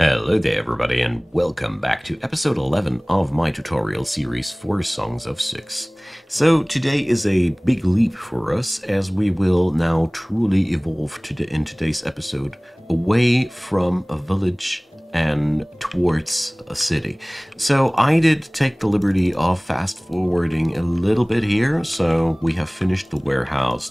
Hello there everybody and welcome back to episode 11 of my tutorial series for Songs of Syx. So today is a big leap for us as we will now truly evolve to the, in today's episode away from a village and towards a city. So I did take the liberty of fast forwarding a little bit here so we have finished the warehouse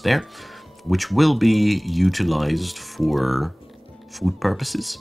there which will be utilized for food purposes.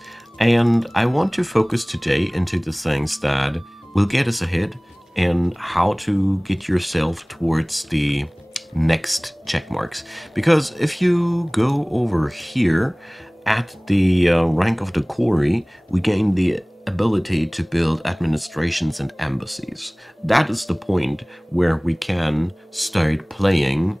And I want to focus today into the things that will get us ahead and how to get yourself towards the next check marks. Because if you go over here at the uh, rank of the quarry, we gain the ability to build administrations and embassies. That is the point where we can start playing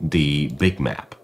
the big map.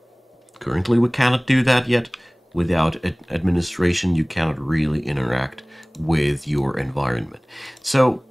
Currently we cannot do that yet, without administration, you cannot really interact with your environment. So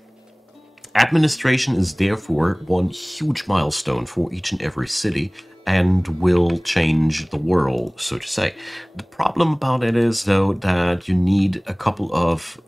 administration is therefore one huge milestone for each and every city and will change the world, so to say. The problem about it is, though, that you need a couple of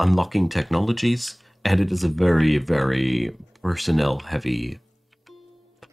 unlocking technologies, and it is a very, very personnel-heavy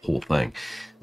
whole thing.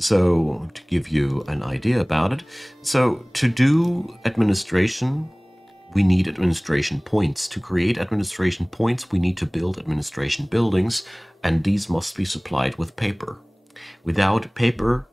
So to give you an idea about it, so to do administration, we need administration points. To create administration points, we need to build administration buildings, and these must be supplied with paper. Without paper,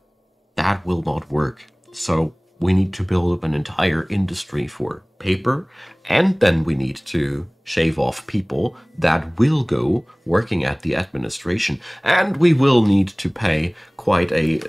that will not work. So we need to build up an entire industry for paper, and then we need to shave off people that will go working at the administration, and we will need to pay quite a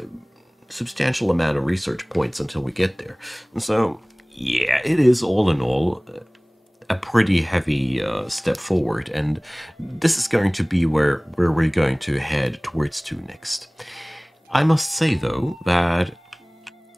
substantial amount of research points until we get there. So, yeah, it is all in all a pretty heavy uh, step forward, and this is going to be where, where we're going to head towards to next. I must say, though, that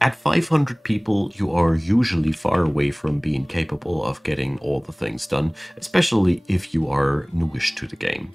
at 500 people, you are usually far away from being capable of getting all the things done, especially if you are newish to the game.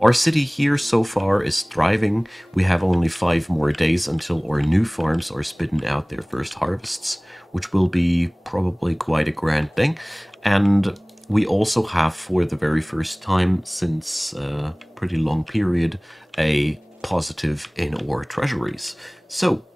Our city here so far is thriving. We have only five more days until our new farms are spitting out their first harvests, which will be probably quite a grand thing. And we also have, for the very first time since a pretty long period, a positive in our treasuries. So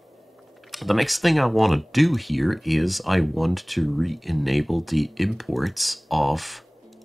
the next thing I want to do here is I want to re-enable the imports of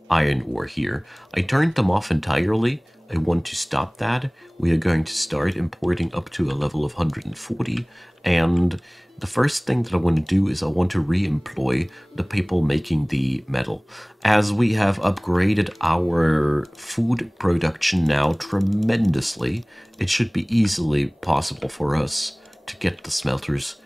iron ore here. I turned them off entirely. I want to stop that. We are going to start importing up to a level of 140. And the first thing that I want to do is I want to re-employ the people making the metal. As we have upgraded our food production now tremendously, it should be easily possible for us to get the smelters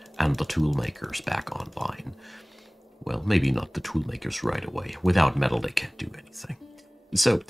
and the tool makers back online. Well, maybe not the tool makers right away. Without metal, they can't do anything. So,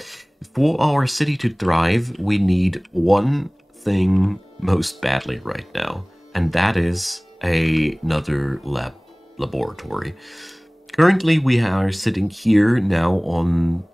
for our city to thrive, we need one thing most badly right now, and that is a, another lab laboratory. Currently, we are sitting here now on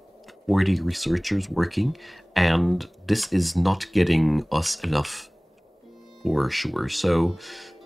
40 researchers working, and this is not getting us enough for sure. So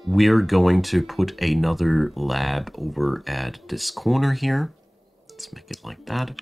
we're going to put another lab over at this corner here. Let's make it like that.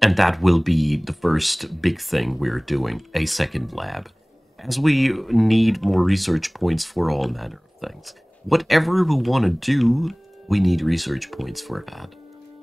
And that will be the first big thing we're doing, a second lab. As we need more research points for all manner of things. Whatever we want to do, we need research points for that.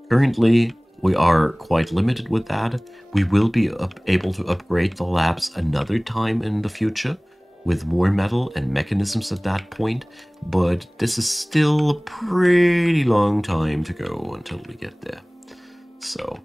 Currently, we are quite limited with that. We will be able to upgrade the labs another time in the future with more metal and mechanisms at that point, but this is still a pretty long time to go until we get there. So,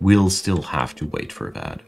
we'll still have to wait for that.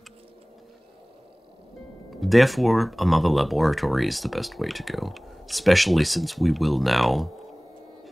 Therefore, another laboratory is the best way to go, especially since we will now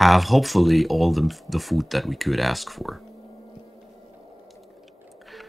have hopefully all the, the food that we could ask for.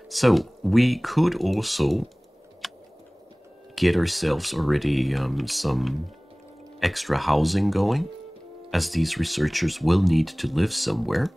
So we could also get ourselves already um, some extra housing going, as these researchers will need to live somewhere.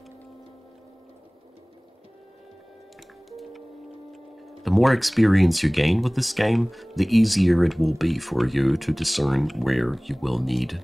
The more experience you gain with this game, the easier it will be for you to discern where you will need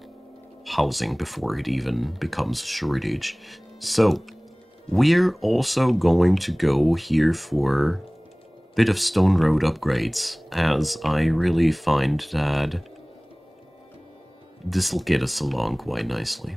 housing before it even becomes shortage. So we're also going to go here for a bit of stone road upgrades, as I really find that this will get us along quite nicely.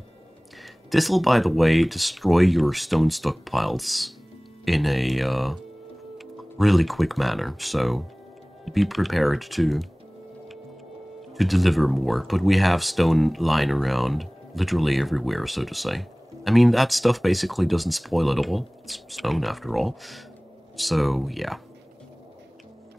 This will, by the way, destroy your stone stockpiles in a uh, really quick manner, so be prepared to to deliver more. But we have stone lying around literally everywhere, so to say. I mean, that stuff basically doesn't spoil at all. It's stone after all. So, yeah.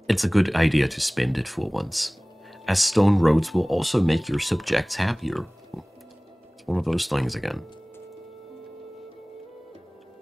It's a good idea to spend it for once. As stone roads will also make your subjects happier. It's one of those things again.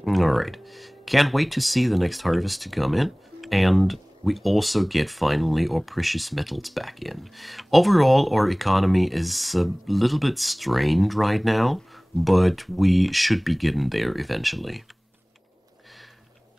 Alright. Can't wait to see the next harvest to come in. And we also get finally our precious metals back in. Overall, our economy is a little bit strained right now but we should be getting there eventually.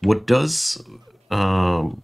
What does, um,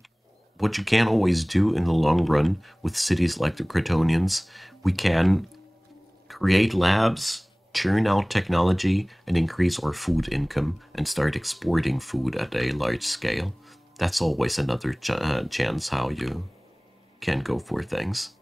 what you can always do in the long run with cities like the Cretonians, we can create labs, churn out technology, and increase our food income and start exporting food at a large scale. That's always another ch uh, chance how you can go for things.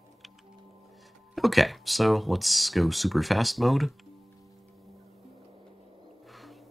Okay, so let's go super fast mode.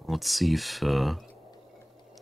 Let's see if uh,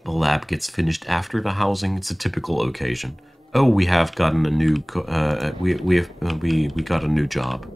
the lab gets finished after the housing. It's a typical occasion. Oh, we have gotten a new. Uh, we we have uh, we we got a new job.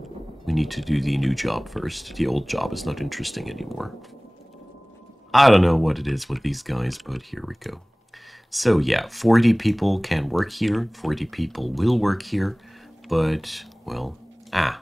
We need to do the new job first. The old job is not interesting anymore. I don't know what it is with these guys, but here we go. So yeah, 40 people can work here. 40 people will work here, but well, ah,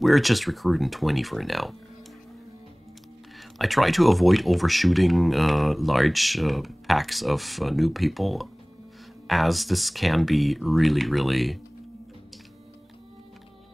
we're just recruiting 20 for now. I try to avoid overshooting uh, large uh, packs of uh, new people, as this can be really, really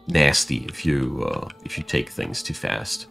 nasty if you uh, if you take things too fast.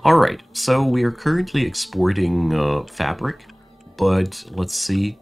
All right, so we are currently exporting uh, fabric, but let's see.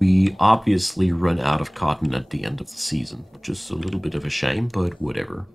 We obviously run out of cotton at the end of the season, which is a little bit of a shame, but whatever.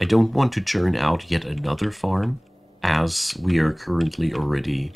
I don't want to churn out yet another farm, as we are currently already...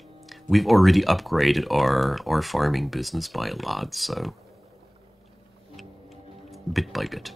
We've already upgraded our, our farming business by a lot, so... Bit by bit.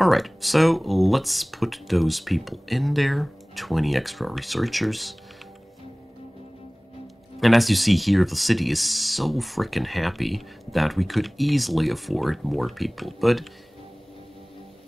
Alright, so let's put those people in there. 20 extra researchers. And as you see here, the city is so freaking happy that we could easily afford more people. But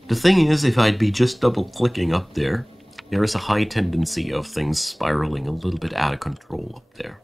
the thing is, if I'd be just double-clicking up there, there is a high tendency of things spiraling a little bit out of control up there.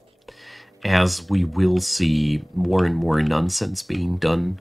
As we will see more and more nonsense being done,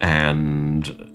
and...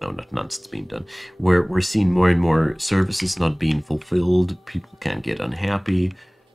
No, not nonsense being done. We're, we're seeing more and more services not being fulfilled, people can get unhappy,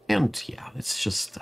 and yeah, it's just... Uh,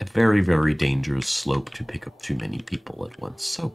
a very, very dangerous slope to pick up too many people at once. So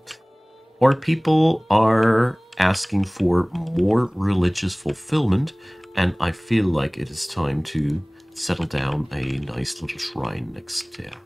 or people are asking for more religious fulfillment, and I feel like it is time to settle down a nice little shrine next there.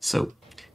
So,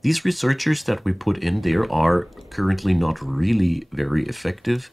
these researchers that we put in there are currently not really very effective.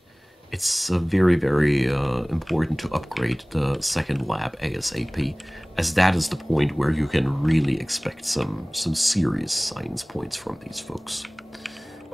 It's uh, very, very uh, important to upgrade the second lab ASAP, as that is the point where you can really expect some, some serious science points from these folks.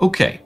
Okay,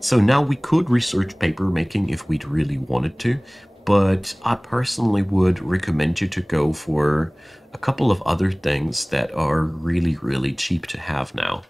so now we could research paper making if we'd really wanted to, but I personally would recommend you to go for a couple of other things that are really, really cheap to have now.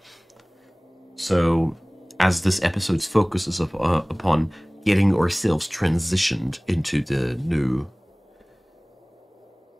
So, as this episode's focus is up, uh, upon getting ourselves transitioned into the new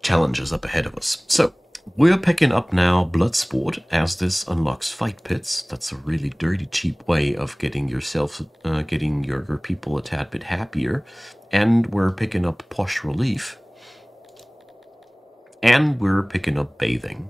challenges up ahead of us. So, we're picking up now Bloodsport as this unlocks fight pits. That's a really dirty cheap way of getting yourself, uh, getting your, your people a tad bit happier. And we're picking up Posh Relief. And we're picking up Bathing.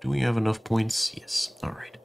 Do we have enough points? Yes. All right.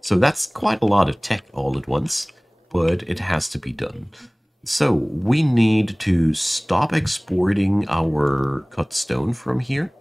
So that's quite a lot of tech all at once, but it has to be done. So we need to stop exporting our cut stone from here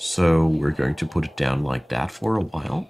so we're going to put it down like that for a while.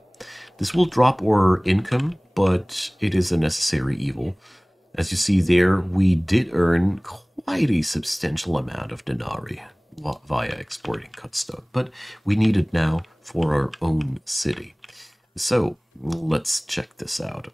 This will drop our income, but it is a necessary evil. As you see there, we did earn quite a substantial amount of denarii via exporting cutstone, but we need it now for our own city. So let's check this out.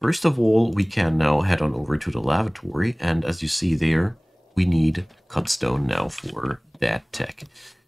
First of all, we can now head on over to the lavatory, and as you see there, we need cutstone now for that tech,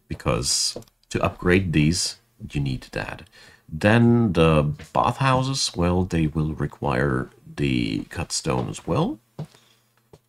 because to upgrade these, you need that. Then the bathhouses, well, they will require the cutstone as well.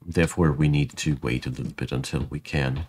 Therefore, we need to wait a little bit until we can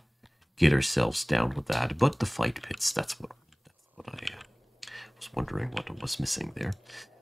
get ourselves down with that. But the fight pits, that's what, that's what I uh, was wondering what was missing there.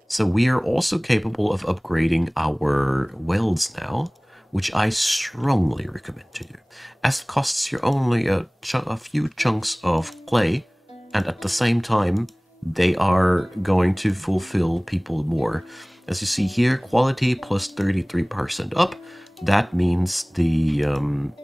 So we are also capable of upgrading our wells now, which I strongly recommend to you, as it costs you only a, a few chunks of clay, and at the same time, they are going to fulfill people more. As you see here, quality plus 33% up. That means the um,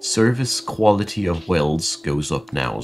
service quality of wells goes up now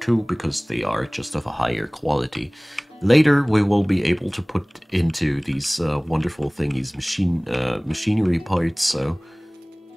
too because they are just of a higher quality. Later, we will be able to put into these uh, wonderful thingies machine uh, machinery parts, so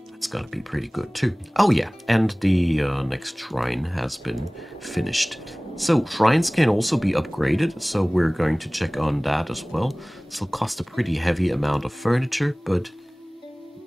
that's gonna be pretty good too. Oh yeah, and the uh, next shrine has been finished. So shrines can also be upgraded, so we're going to check on that as well. This will cost a pretty heavy amount of furniture, but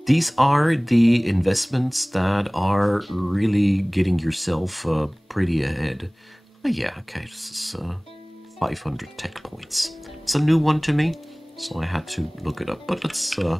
these are the investments that are really getting yourself uh, pretty ahead. Oh, yeah, okay, this is uh, 500 tech points. It's a new one to me, so I had to look it up. But let's uh,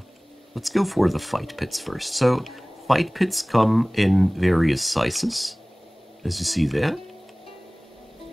let's go for the fight pits first. So fight pits come in various sizes, as you see there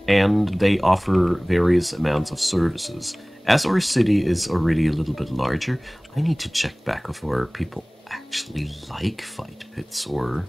and they offer various amounts of services. As our city is already a little bit larger, I need to check back if our people actually like fight pits or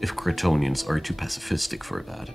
if Cretonians are too pacifistic for that.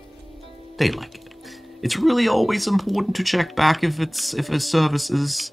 They like it. It's really always important to check back if it's if a service is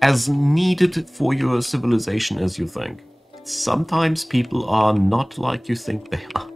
as needed for your civilization as you think. Sometimes people are not like you think they are.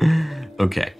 okay,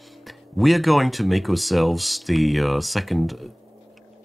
we are going to make ourselves the uh, second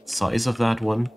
size of that one.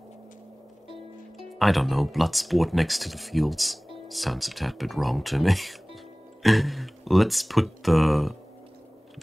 I don't know, blood sport next to the fields. Sounds a tad bit wrong to me. Let's put the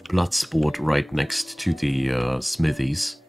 blood sport right next to the uh, smithies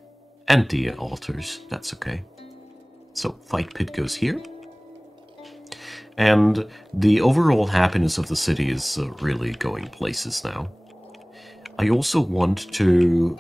and the altars. That's okay. So fight pit goes here. And the overall happiness of the city is uh, really going places now. I also want to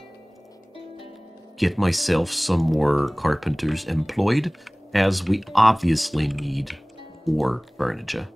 get myself some more carpenters employed, as we obviously need more furniture.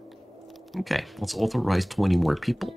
Okay, let's authorize 20 more people.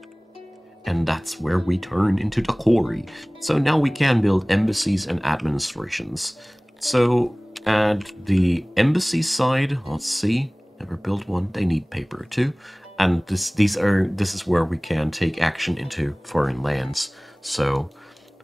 And that's where we turn into the quarry. So now we can build embassies and administrations. So at the embassy side, let's see, never built one, they need paper too and this these are this is where we can take action into foreign lands. So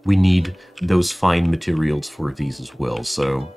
we need those fine materials for these as well. So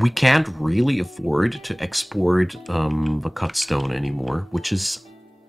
we can't really afford to export um, the cut stone anymore, which is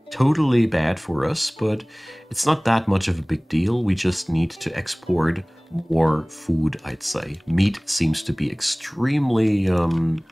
totally bad for us, but it's not that much of a big deal. We just need to export more food, I'd say. Meat seems to be extremely um,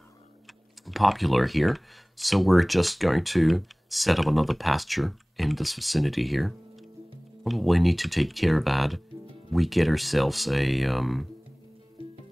popular here, so we're just going to set up another pasture in this vicinity here. Probably need to take care of that. We get ourselves a... Um,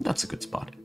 that's a good spot.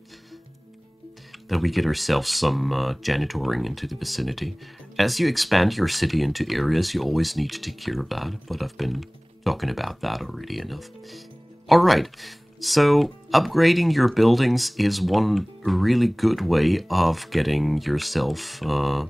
That we get ourselves some uh, janitoring into the vicinity. As you expand your city into areas, you always need to take care of that, but I've been talking about that already enough. Alright, so upgrading your buildings is one really good way of getting yourself uh,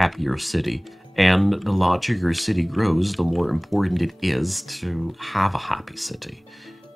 happier city. And the larger your city grows, the more important it is to have a happy city,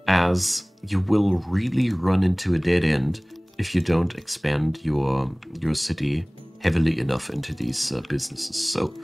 as you will really run into a dead end if you don't expand your your city heavily enough into these uh, businesses. So,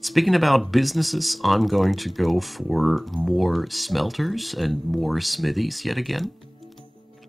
speaking about businesses, I'm going to go for more smelters and more smithies yet again.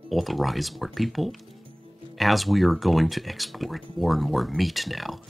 Authorize more people, as we are going to export more and more meat now.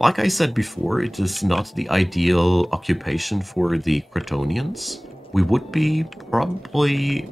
Like I said before, it is not the ideal occupation for the Cretonians. We would be probably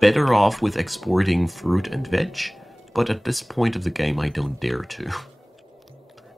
better off with exporting fruit and veg, but at this point of the game I don't dare to.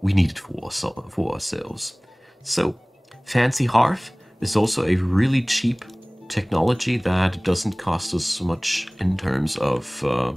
we need it for, for ourselves. So, Fancy Hearth is also a really cheap technology that doesn't cost us much in terms of uh,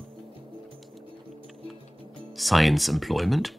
science employment.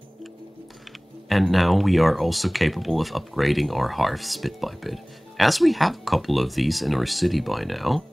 And now we are also capable of upgrading our hearths bit by bit. As we have a couple of these in our city by now,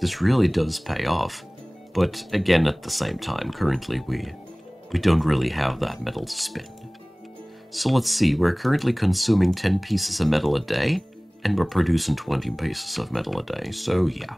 this really does pay off. But again, at the same time, currently we, we don't really have that metal to spend. So let's see, we're currently consuming 10 pieces of metal a day, and we're producing 20 pieces of metal a day. So yeah,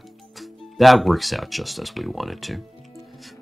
that works out just as we wanted to.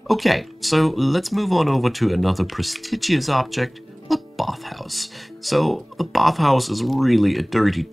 Okay, so let's move on over to another prestigious object, the bathhouse. So the bathhouse is really a dirty,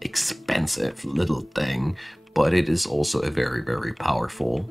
expensive little thing, but it is also a very, very powerful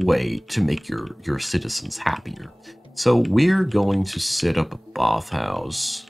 way to make your, your citizens happier. So we're going to set up a bathhouse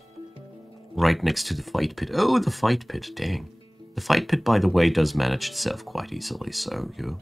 right next to the fight pit. Oh, the fight pit, dang. The fight pit, by the way, does manage itself quite easily, so you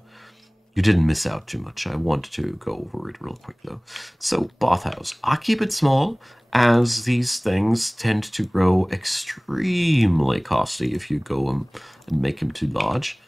you didn't miss out too much. I want to go over it real quick, though. So, bathhouse. I keep it small, as these things tend to grow extremely costly if you go and make them too large.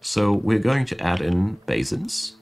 So we're going to add in basins.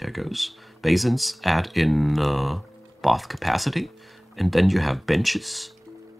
There goes. Basins, add in uh, bath capacity. And then you have benches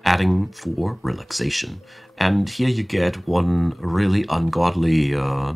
adding for relaxation. And here you get one really ungodly uh,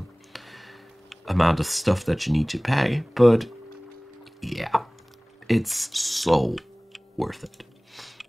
amount of stuff that you need to pay, but yeah, it's so worth it.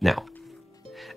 Now,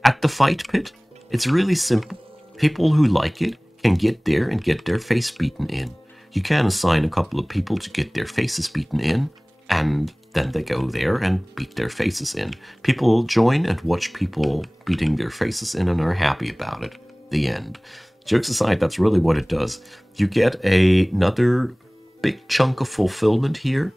at the fight pit, it's really simple. People who like it can get there and get their face beaten in. You can assign a couple of people to get their faces beaten in, and then they go there and beat their faces in. People join and watch people beating their faces in and are happy about it. The end. Jokes aside, that's really what it does. You get a, another big chunk of fulfillment here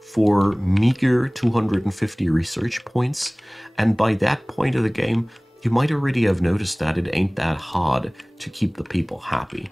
for meager 250 research points, and by that point of the game, you might already have noticed that it ain't that hard to keep the people happy.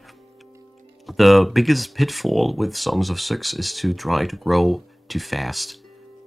The biggest pitfall with Songs of Syx is to try to grow too fast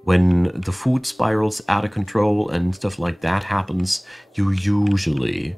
when the food spirals out of control and stuff like that happens, you usually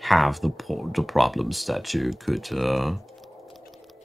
have the the problems that you could, uh,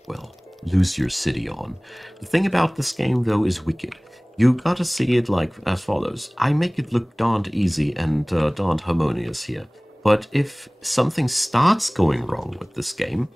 well, lose your city on. The thing about this game, though, is wicked. You gotta see it like as follows. I make it look darned easy and uh, darned harmonious here. But if something starts going wrong with this game,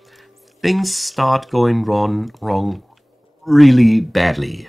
things start going wrong, wrong really badly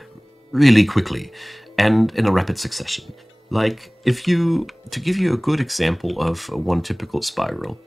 really quickly and in a rapid succession. Like, if you, to give you a good example of one typical spiral,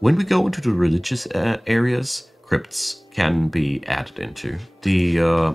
when we go into the religious uh, areas, crypts can be added into. The uh,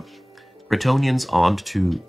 Cretonians aren't too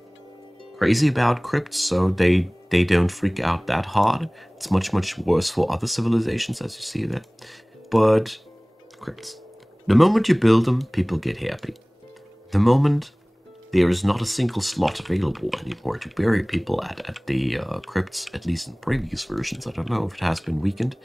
crazy about crypts, so they they don't freak out that hard. It's much much worse for other civilizations, as you see there. But crypts, the moment you build them, people get happy. The moment there is not a single slot available anymore to bury people at, at the uh, crypts, at least in previous versions. I don't know if it has been weakened.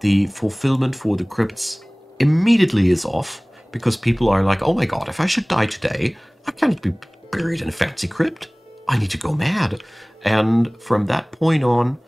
The fulfillment for the crypts immediately is off because people are like, oh my god, if I should die today, I can't be buried in a fancy crypt. I need to go mad. And from that point on,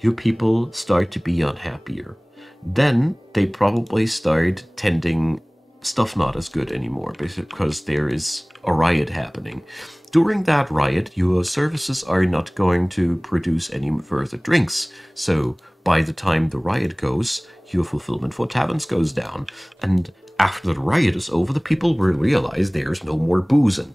your people start to be unhappier. Then they probably start tending stuff not as good anymore because there is a riot happening. During that riot, your services are not going to produce any further drinks. So by the time the riot goes, your fulfillment for taverns goes down. And after the riot is over, the people will realize there's no more booze, and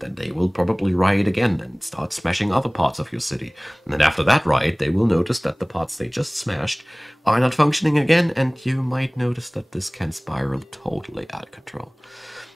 then they will probably riot again and start smashing other parts of your city. And then after that riot, they will notice that the parts they just smashed are not functioning again, and you might notice that this can spiral totally out of control.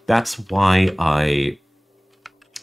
That's why I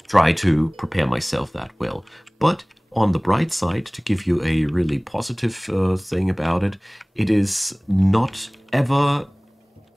try to prepare myself that well. But on the bright side, to give you a really positive uh, thing about it, it is not ever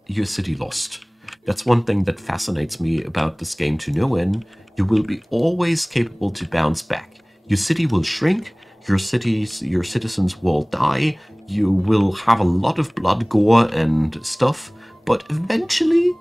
your city lost. That's one thing that fascinates me about this game to no end. You will be always capable to bounce back. Your city will shrink, your cities, your citizens will die, you will have a lot of blood, gore, and stuff, but eventually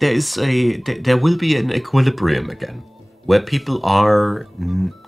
there is a there will be an equilibrium again, where people are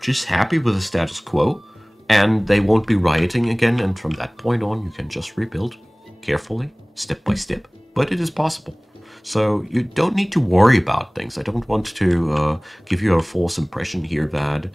just happy with the status quo, and they won't be rioting again. And from that point on, you can just rebuild carefully, step by step. But it is possible. So you don't need to worry about things. I don't want to uh, give you a false impression here that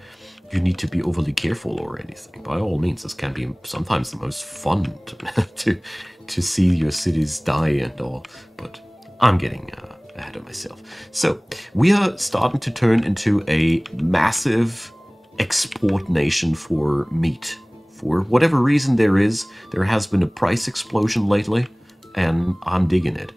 you need to be overly careful or anything. By all means, this can be sometimes the most fun to to, to see your cities die and all. But I'm getting uh, ahead of myself. So we are starting to turn into a massive export nation for meat. For whatever reason there is, there has been a price explosion lately, and I'm digging it.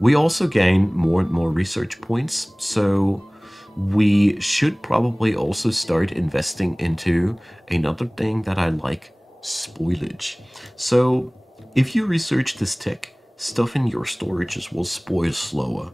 We also gain more and more research points, so we should probably also start investing into another thing that I like, spoilage. So if you research this tech, stuff in your storages will spoil slower.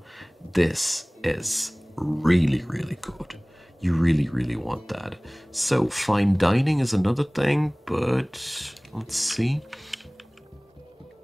This is really, really good. You really, really want that. So fine dining is another thing, but let's see.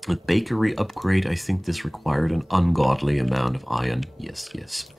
A bakery upgrade, I think this required an ungodly amount of iron. Yes, yes.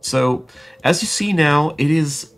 So, as you see now, it is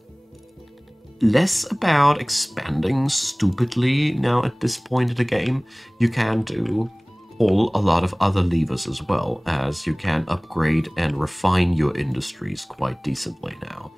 less about expanding stupidly now at this point of the game. You can do pull a lot of other levers as well, as you can upgrade and refine your industries quite decently now.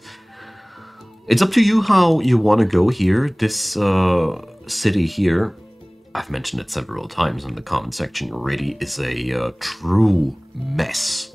It's up to you how you want to go here. This uh, city here, I've mentioned it several times in the comment section already, is a uh, true mess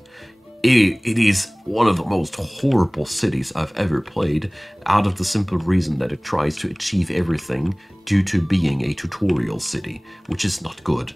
it, it is one of the most horrible cities I've ever played, out of the simple reason that it tries to achieve everything due to being a tutorial city, which is not good.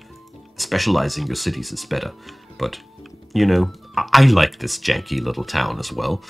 Specializing your cities is better, but, you know, I, I like this janky little town as well.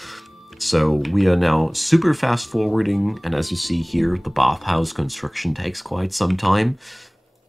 So we are now super fast forwarding, and as you see here, the bathhouse construction takes quite some time.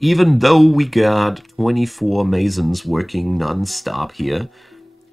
Even though we got 24 masons working non-stop here,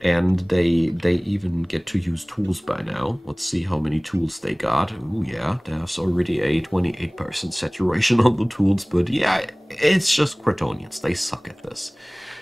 and they they even get to use tools by now. Let's see how many tools they got. Oh yeah, there's already a 28% saturation on the tools, but yeah, it's just Cretonians. They suck at this.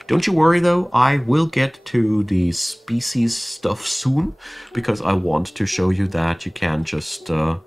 Don't you worry though, I will get to the species stuff soon, because I want to show you that you can just uh,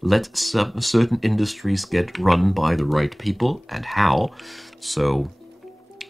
let certain industries get run by the right people, and how. So,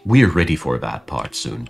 we're ready for that part soon.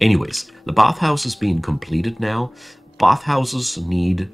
Anyways, the bathhouse is being completed now. Bathhouses need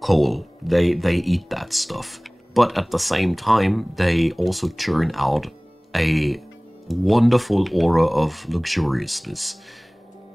coal. They they eat that stuff. But at the same time, they also churn out a wonderful aura of luxuriousness.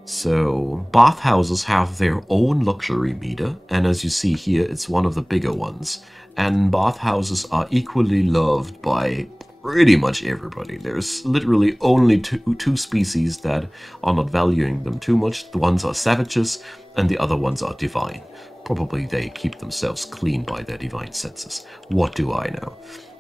So, bathhouses have their own luxury meter, and as you see here, it's one of the bigger ones. And bathhouses are equally loved by pretty much everybody. There's literally only two, two species that are not valuing them too much. The ones are savages, and the other ones are divine. Probably they keep themselves clean by their divine senses. What do I know?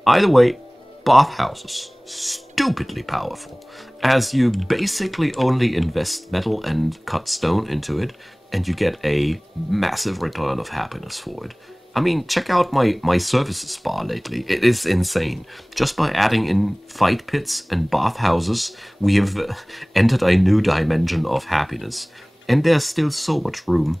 Either way, bathhouses, stupidly powerful, as you basically only invest metal and cut stone into it, and you get a massive return of happiness for it. I mean, check out my, my services bar lately. It is insane. Just by adding in fight pits and bathhouses, we have entered a new dimension of happiness. And there's still so much room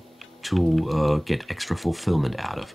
to uh, get extra fulfillment out of.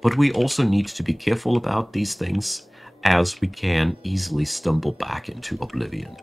But we also need to be careful about these things, as we can easily stumble back into oblivion.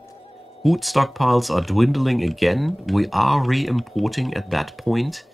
Food stockpiles are dwindling again. We are re-importing at that point.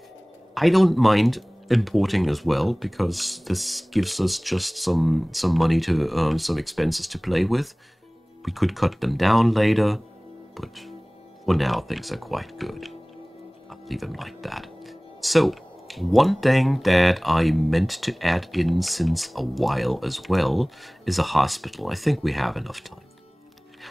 I don't mind importing as well because this gives us just some some money to um, some expenses to play with. We could cut them down later, but for now things are quite good. I'll leave them like that. So one thing that I meant to add in since a while as well is a hospital. I think we have enough time.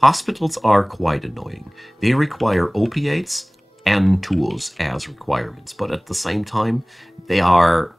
Hospitals are quite annoying. They require opiates and tools as requirements, but at the same time, they are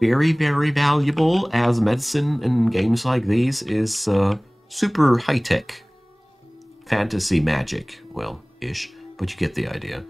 very, very valuable as medicine in games like these is uh, super high tech. Fantasy magic, well, ish, but you get the idea.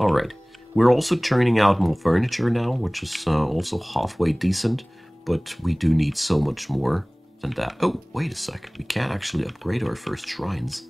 Alright, we're also churning out more furniture now, which is uh, also halfway decent, but we do need so much more than that. Oh, wait a sec, we can actually upgrade our first shrines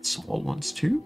small ones too.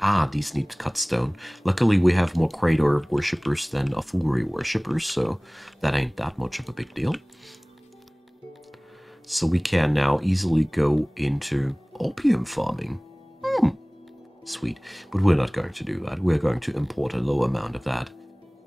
Ah, these need cut stone. Luckily, we have more Krator worshippers than Athuri worshippers, so that ain't that much of a big deal. So we can now easily go into opium farming. Sweet. But we're not going to do that. We're going to import a low amount of that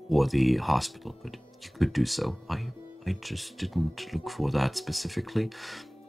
for the hospital, but you could do so. I, I just didn't look for that specifically.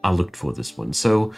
I looked for this one. So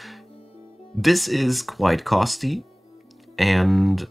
this is quite costly and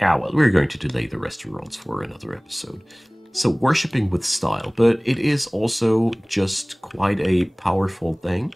ah well, we're going to delay the restaurants for another episode. So worshipping with style, but it is also just quite a powerful thing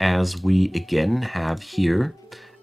as we again have here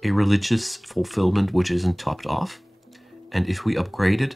a religious fulfillment which isn't topped off. And if we upgrade it,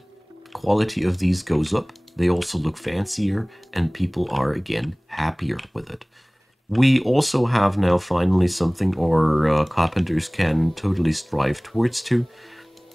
quality of these goes up. They also look fancier and people are again happier with it. We also have now finally something our uh, carpenters can totally strive towards to.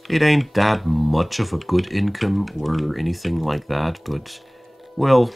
It ain't that much of a good income or anything like that, but, well,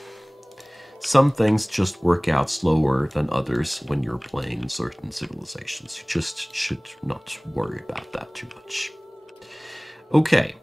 some things just work out slower than others when you're playing certain civilizations. You just should not worry about that too much. Okay.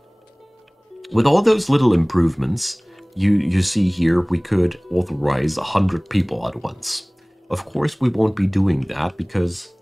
With all those little improvements, you, you see here, we could authorize 100 people at once. Of course, we won't be doing that because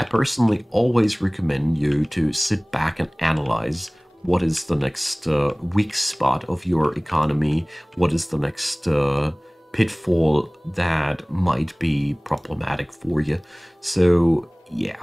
I personally always recommend you to sit back and analyze what is the next uh, weak spot of your economy, what is the next uh, pitfall that might be problematic for you. So, yeah,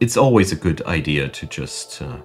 it's always a good idea to just uh,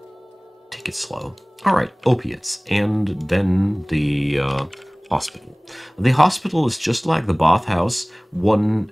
take it slow. All right, opiates, and then the uh, hospital. The hospital is just like the bathhouse, one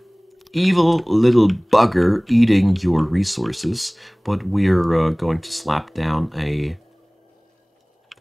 evil little bugger eating your resources, but we're uh, going to slap down a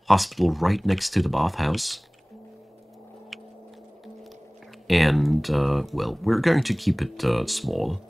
hospital right next to the bathhouse. And, uh, well, we're going to keep it uh, small.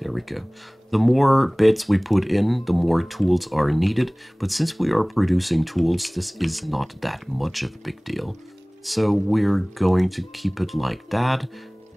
There we go. The more bits we put in, the more tools are needed. But since we are producing tools, this is not that much of a big deal. So we're going to keep it like that.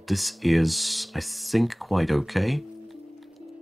This is, I think, quite okay.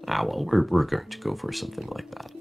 Ah, well, we're, we're going to go for something like that.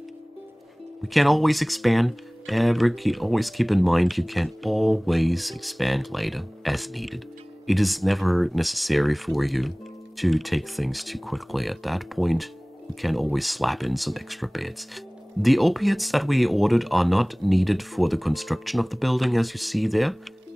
We can always expand. Ever keep, always keep in mind you can always expand later as needed. It is never necessary for you to take things too quickly at that point. You can always slap in some extra bits. The opiates that we ordered are not needed for the construction of the building as you see there.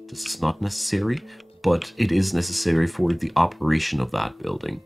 This is not necessary, but it is necessary for the operation of that building.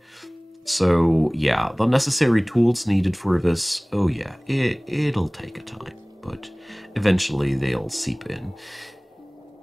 So yeah, the necessary tools needed for this, oh yeah, it, it'll take a time, but eventually they'll seep in.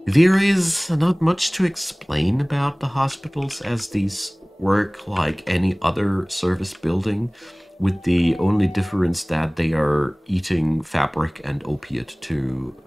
There is not much to explain about the hospitals as these work like any other service building, with the only difference that they are eating fabric and opiate to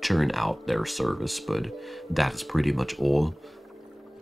churn out their service, but that is pretty much all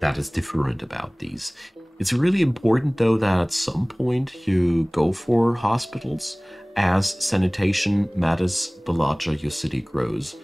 that is different about these. It's really important though that at some point you go for hospitals as sanitation matters the larger your city grows.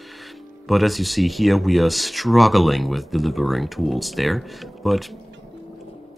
But as you see here, we are struggling with delivering tools there. But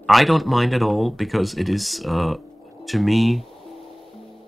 I don't mind at all because it is, uh, to me,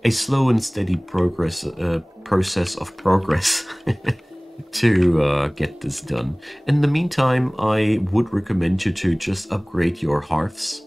a slow and steady progress uh, process of progress to uh, get this done. In the meantime, I would recommend you to just upgrade your hearths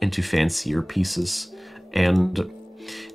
into fancier pieces. And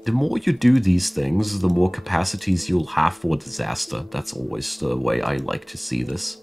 the more you do these things, the more capacities you'll have for disaster. That's always the way I like to see this.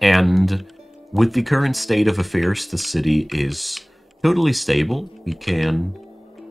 And with the current state of affairs, the city is totally stable. We can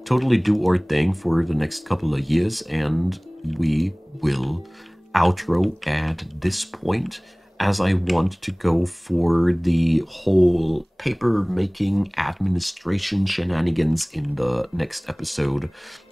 totally do our thing for the next couple of years, and we will outro at this point as I want to go for the whole paper making administration shenanigans in the next episode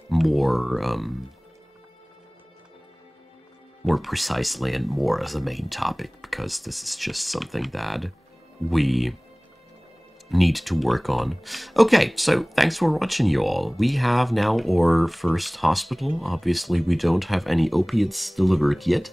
more um, more precisely and more as a main topic because this is just something that we need to work on. Okay, so thanks for watching you all. We have now our first hospital. Obviously, we don't have any opiates delivered yet,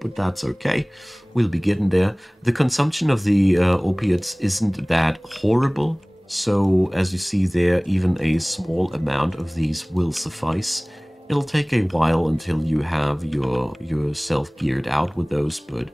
but that's okay. We'll be getting there. The consumption of the uh, opiates isn't that horrible. So as you see there, even a small amount of these will suffice. It'll take a while until you have your yourself geared out with those, but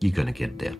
you're gonna get there.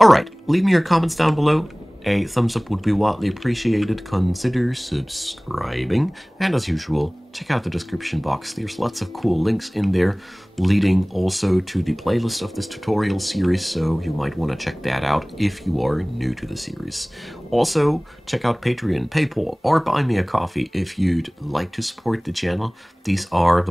Alright, leave me your comments down below. A thumbs up would be wildly appreciated. Consider subscribing. And as usual, check out the description box. There's lots of cool links in there, leading also to the playlist of this tutorial series, so you might want to check that out if you are new to the series. Also, check out Patreon, Paypal, or Buy Me a Coffee if you'd like to support the channel. These are the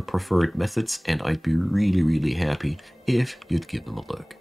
preferred methods, and I'd be really, really happy if you'd give them a look.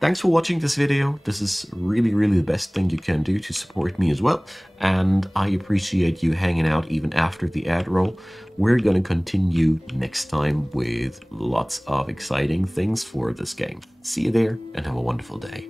Thanks for watching this video. This is really, really the best thing you can do to support me as well. And I appreciate you hanging out even after the ad roll. We're going to continue next time with lots of exciting things for this game. See you there and have a wonderful day.